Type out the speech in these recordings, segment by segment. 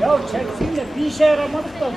Ya çeksin de bir işe yaramadık da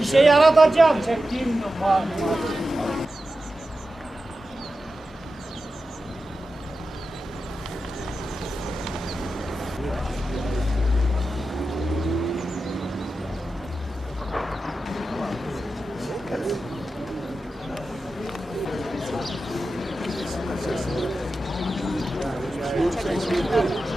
bir şey yaratacağım çektiğim ma ma-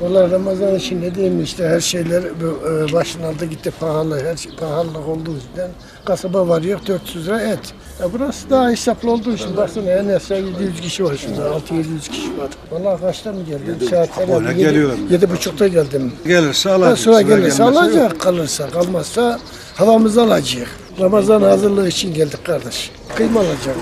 Valla Ramazan için ne diyeyim işte her şeyler e, başın aldı gitti pahalı. Her şey pahalılık olduğu yüzden kasaba var yok 400 lira et. Ya burası daha hesaplı olduğu için baksana en az 700 kişi var şurada 600-700 kişi var. Valla kaçta mı geldim? Saat herhalde geliyorlar. 7.30'da geldim. Gelirse alacak. Sıra gelirse alacak kalırsa kalmazsa havamızı alacak. Ramazan hazırlığı için geldik kardeş. Kıyma alacağım.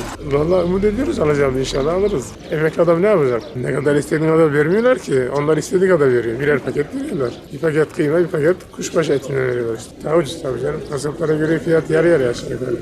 Vallahi umut ediyoruz alacağımızı inşallah alırız. Emekli adam ne yapacak? Ne kadar istediğin kadar vermiyorlar ki. Onlar istediği kadar veriyor. Birer paket veriyorlar. Bir paket kıyma, bir paket kuşbaşı etinden veriyorlar işte. Daha ucuz tabii canım. Kasaplara göre fiyat yarı yarı aşağı yukarı.